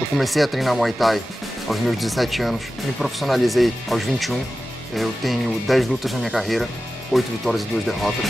Eu comecei a treinar Muay Thai aos meus 17 anos, me profissionalizei aos 21. Eu tenho 10 lutas na minha carreira, 8 vitórias e 2 derrotas.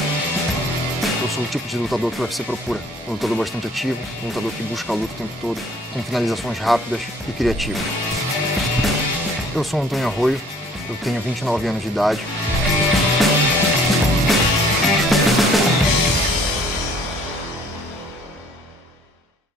Eu sou o tipo de lutador que o UFC procura. Um lutador bastante ativo, um lutador que busca a luta o tempo todo, com finalizações rápidas e criativas. Eu sou Antônio Arroio, eu tenho 29 anos de idade,